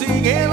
jumbo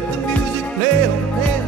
jumbo, wait to party, on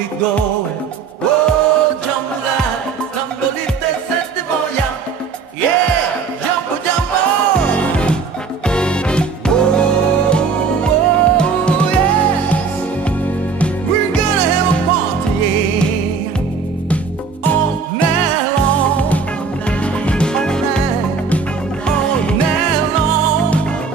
we going?